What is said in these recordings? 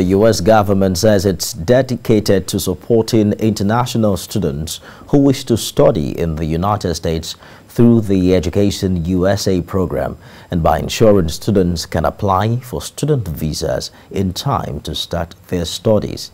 The U.S. government says it's dedicated to supporting international students who wish to study in the United States through the Education USA program and by ensuring students can apply for student visas in time to start their studies.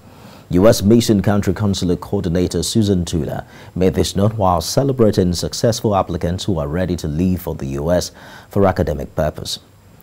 U.S. Mission Country Consulate Coordinator Susan Tula made this note while celebrating successful applicants who are ready to leave for the U.S. for academic purpose.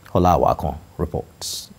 Hola Wakon reports.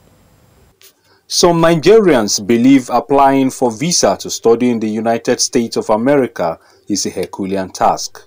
Some Nigerians believe applying for visa to study in the United States of America is a Herculean task.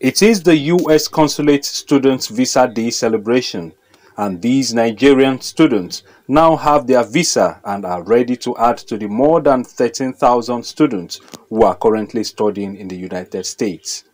It is the U.S. Consulate Students Visa Day celebration, and these Nigerian students now have their visa and are ready to add to the more than 13,000 students who are currently studying in the United States.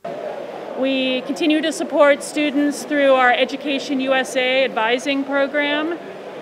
We continue to support students through our Education USA advising program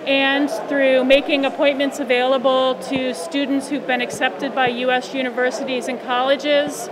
and through making appointments available to students who've been accepted by U.S. universities and colleges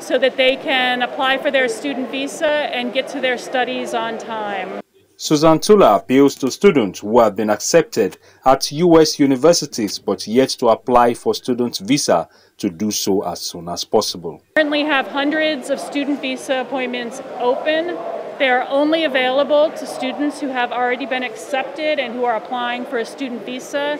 so that they can apply for their student visa and get to their studies on time. Susan Tula appeals to students who have been accepted at U.S. universities but yet to apply for student visa to do so as soon as possible. We currently have hundreds of student visa appointments open they are only available to students who have already been accepted and who are applying for a student visa.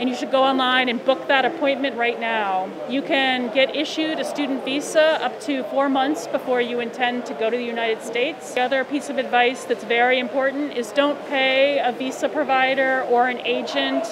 And you should go online and book that appointment right now. You can get issued a student visa up to four months before you intend to go to the United States. The other piece of advice that's very important is don't pay a visa provider or an agent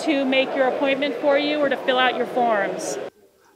to make your appointment for you or to fill out your forms.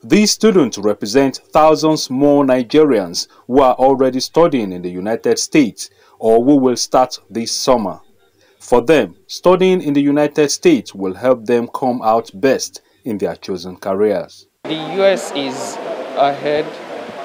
These students represent thousands more Nigerians who are already studying in the United States or who will start this summer. For them, studying in the United States will help them come out best in their chosen careers. The US is ahead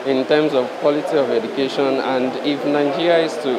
in terms of quality of education and if Nigeria is to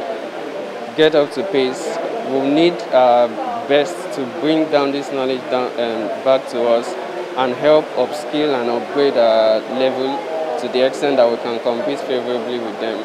get up to pace, we'll need our best to bring down this knowledge down, um, back to us and help upskill and upgrade our level to the extent that we can compete favorably with them.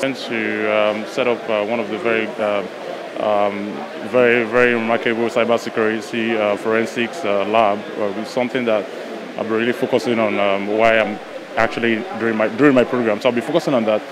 To um, set up uh, one of the very, uh, um, very, very remarkable cybersecurity uh, forensics uh, lab uh, something that be really focusing on um, why I'm actually during my during my program. So I'll be focusing on that.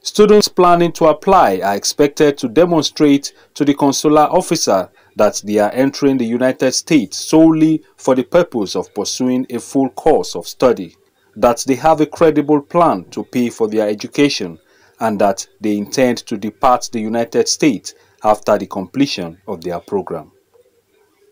Students planning to apply are expected to demonstrate to the consular officer that they are entering the United States solely for the purpose of pursuing a full course of study, that they have a credible plan to pay for their education, and that they intend to depart the United States after the completion of their program.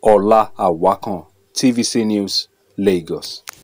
Ola Awakon, TVC News, Lagos.